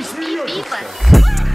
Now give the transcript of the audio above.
Ты серьезно? Ты